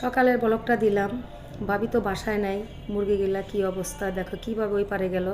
সকালের ব্লকটা দিলাম, ভাবি তো বাসায় নাই মুরগিগুলা কি অবস্থা, দেখো কীভাবে ওই পারে গেল।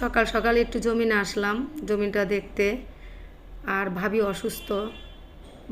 সকাল সকাল একটু জমিনে আসলাম জমিনটা দেখতে, আর ভাবি অসুস্থ।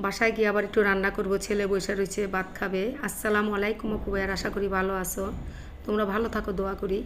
বাসায় গিয়ে আবার একটু রান্না করব, ছেলে বসে রয়েছে, ভাত খাবে। আসসালামু আলাইকুম আপুবাইয়ার আশা করি ভালো আছো। তোমরা ভালো থাকো, দোয়া করি।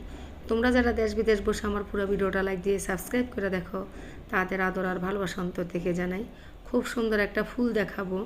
তোমরা যারা দেশ বিদেশ বসে আমার পুরো ভিডিওটা লাইক দিয়ে সাবস্ক্রাইব করে দেখো, তাদের আদর আর ভালোবাসা অন্তর থেকে জানাই। খুব সুন্দর একটা ফুল দেখাবো।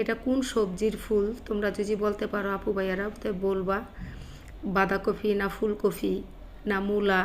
এটা কোন সবজির ফুল? তোমরা যদি বলতে পারো আপু ভাইয়ারা, তো বলবা বাঁধাকপি না ফুলকপি না মূলা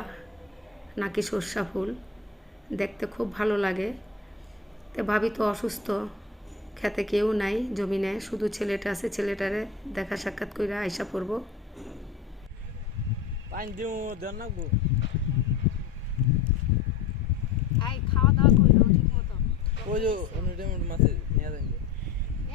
নাকি সর্ষা ফুল? দেখতে খুব ভালো লাগে। তো ভাবি তো অসুস্থ, খেতে কেউ নাই জমিনে শুধু ছেলেটা আছে, ছেলেটারে দেখা সাক্ষাৎ করে আইসা পড়ব। পানি দিও দেন নাকবো আই খাওয়া দাওয়া করল ঠিক মতো। ওই যে অন্য টাইম মাছে নিয়ে যান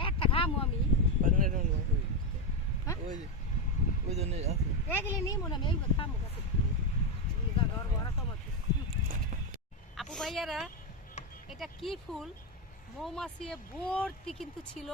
একটা খামো আমি। পানি টাইম হ্যাঁ? ওই যে ওই জন্য আছে। এগুলি নিয়ে মনে আমি এইগুলো খামো কাছে আপু ভাইয়ারা এটা কি ফুল? মৌমাছি ভর্তি কিন্তু ছিল।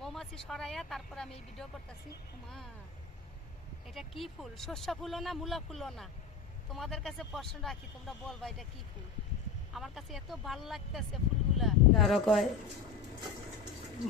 মৌমাছি সরাইয়া তারপর আমি এই ভিডিও করতেছি। মা এটা কি ফুল? শস্য ফুলও না, মূলা ফুলও না? তোমাদের কাছে প্রশ্ন রাখি, তোমরা বলবা এটা কি ফুল? আমার কাছে এত ভালো লাগতেছে ফুলগুলা। আরও কয়,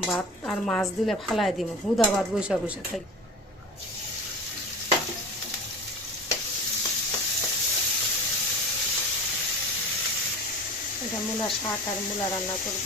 ভাত আর মাছ দিলে ফালাই দিব হুদা ভাত বৈশা বৈশা খাই এটা মূলা শাক আর মূলা রান্না করব।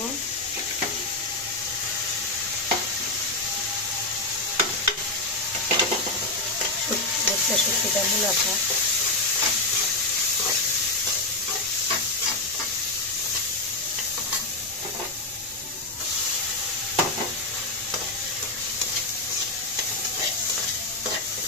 বচ্চা শুক্তিটা মূলা শাক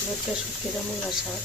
বচ্চা শুক্তিটা মূলা শাক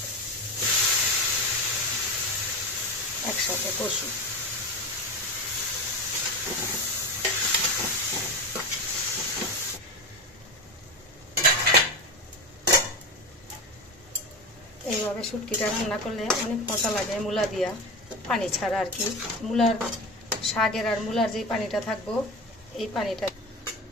একসাথে কষু এইভাবে শুটকিটা রান্না করলে অনেক মজা লাগে, মূলা দিয়া। পানি ছাড়া আর কি। মূলার শাকের আর মূলার যেই পানিটা থাকব, এই পানিটা।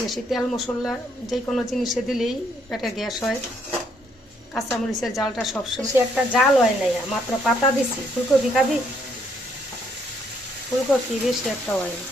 বেশি তেল মশলা যে কোনো জিনিসে দিলেই পেটে গ্যাস হয়। কাঁচামরিচের জালটা সবসময় সে একটা জাল হয় নাই, মাত্র পাতা দিছি। ফুলকপি খাবি? ফুলকপি বেশি একটা হয় না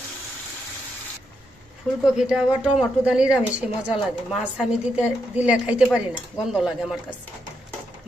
ফুলকপিটা আবার টমেটো দা নিরামিষই মজা লাগে। মাছ আমি দিতে দিলে খাইতে পারি না, গন্ধ লাগে আমার কাছে।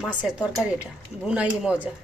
মাছের তরকারি এটা বুনাই মজা।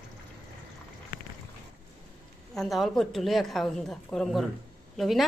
এন্দা অল্প একটু লইয়া খাও এন্দা গরম গরম। লবি না?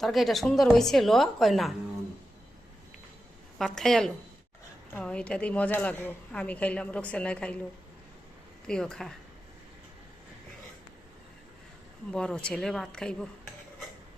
তরকারিটা সুন্দর হয়েছে ল কয় না? ভাত খাইয়ালো ও এটা দিয়ে মজা লাগল। আমি খাইলাম রোকসেনায় খাইলো। তুইও খা। বড় ছেলে ভাত খাইব।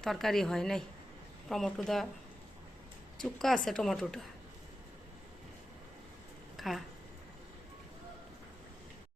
তরকারি হয় নাই। টমেটো দা চুক্কা আছে টমেটোটা।